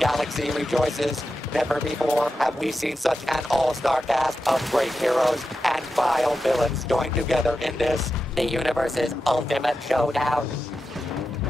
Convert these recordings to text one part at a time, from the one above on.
galaxy rejoices. Never before have we seen such an all-star cast of great heroes and vile villains joined together in this, the universe's ultimate showdown.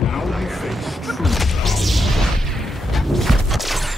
Now we face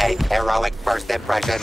A heroic first impression.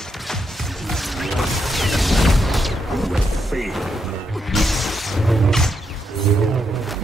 You have failed.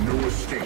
No escape.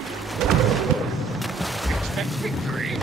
Expect victory.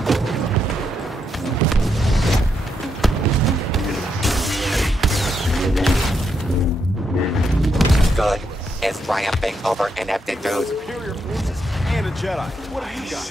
Triumphing over ineptitude. superior forces and a Jedi. What have you got?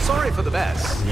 Sorry for the mess.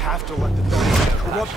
have to let the dark corrupt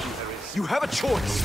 you. You have a choice.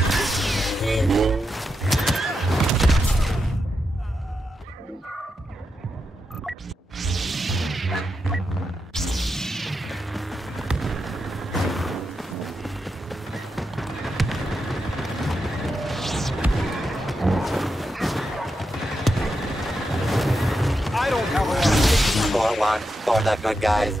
One for the good guys.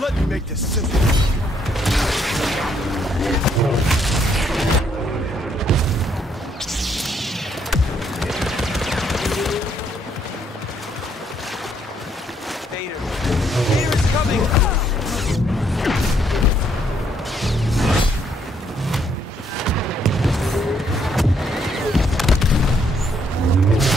Let me make this simple.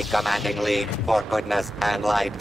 A commanding lead for goodness and light.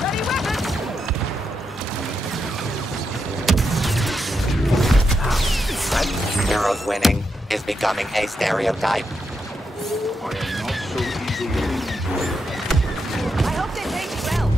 Ready weapons! Heroes winning is becoming a stereotype. I am not so easily lead. I hope they take you well.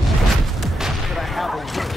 Could I have a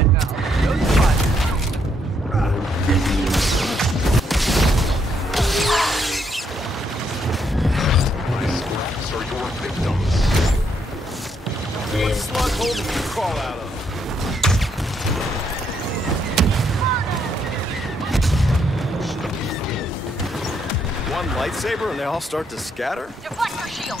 lightsaber and they all start to scatter? Deflect your shield!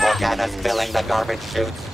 Organa's filling the garbage chutes.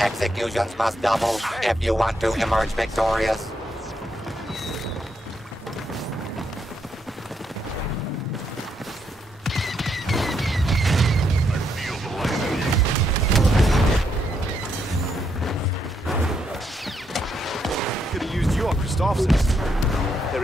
Executions must double if you want to emerge victorious.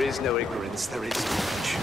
Is no ignorance, there is knowledge.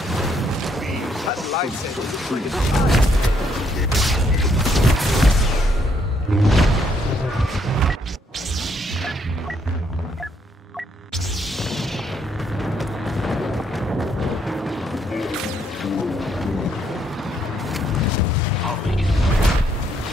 That lightsaber is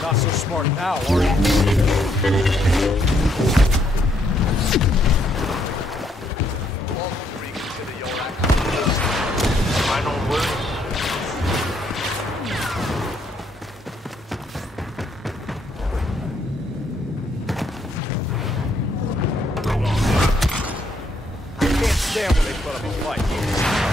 Not so smart now, are you?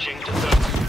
Switching to thermal.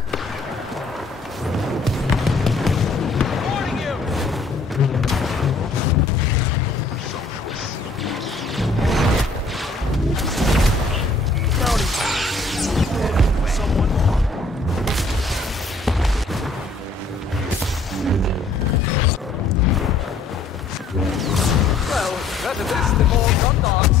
More hot dogs.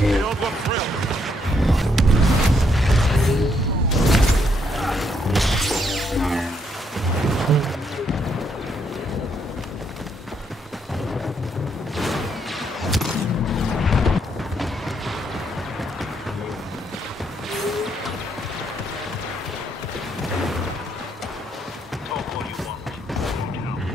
You don't look thrilled.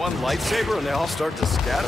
One lightsaber and they all start to scatter?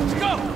Let's go!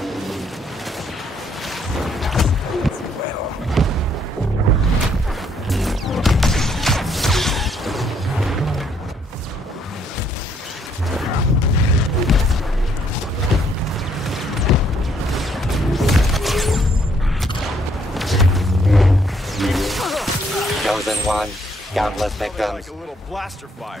One, countless Like victims. a little blaster fire.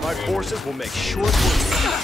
My forces will make short work.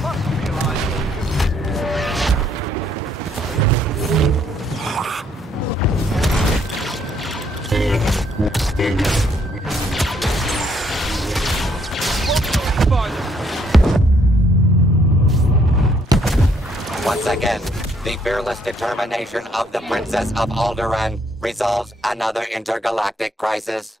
Once again, the fearless determination of the Princess of Alderaan resolves another intergalactic crisis.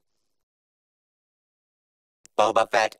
Boba Fett